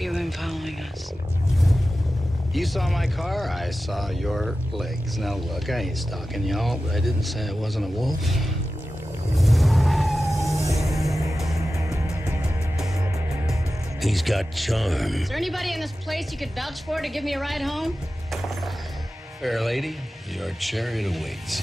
you've been following us. You saw my car, I saw your legs. Now look, I ain't stalking y'all, but I didn't say I wasn't a wolf. He's got charm. Is there anybody in this place you could vouch for to give me a ride home? Fair lady, your chariot awaits.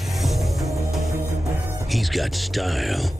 He's got style.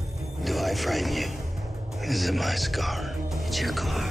Do I frighten you? Is it my scar? It's your car.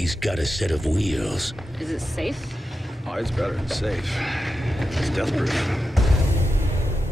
And he's got a set of wheels. Is it safe? Oh, it's better than safe. It's death proof.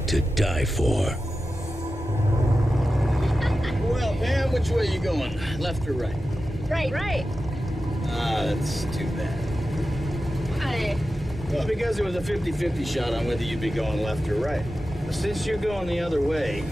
to die for. Well, Pam, which way are you going? Left or right? Right, right. Ah, that's too bad. Why? Well, because it was a 50-50 shot on whether you'd be going left or right. But since you're going the other way,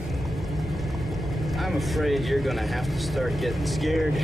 I'm afraid you're gonna have to start getting scared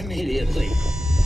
immediately.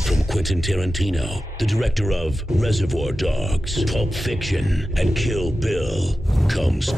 From Quentin Tarantino, the director of Reservoir Dogs, Pulp Fiction, and Kill Bill, comes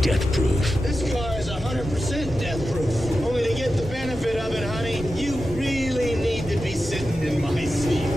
Death Proof. This car is 100% death proof. Only to get the benefit of it, honey, you really need to be sitting in my seat.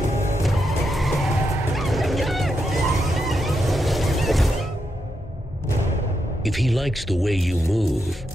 If he likes the way you move,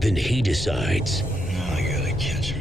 then he decides Now I gotta catch me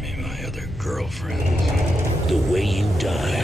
my other girlfriend. the way you die.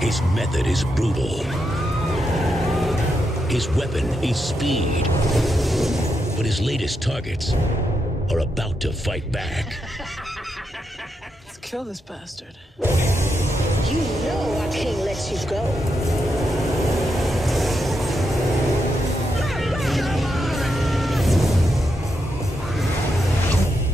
His method is brutal. His weapon is speed. But his latest targets are about to fight back. Let's kill this bastard. You know I can't let you go.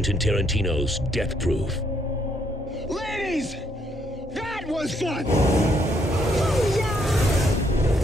Quentin Tarantino's Death Proof. Ladies, that was fun.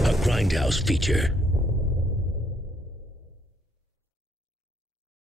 A Grindhouse feature.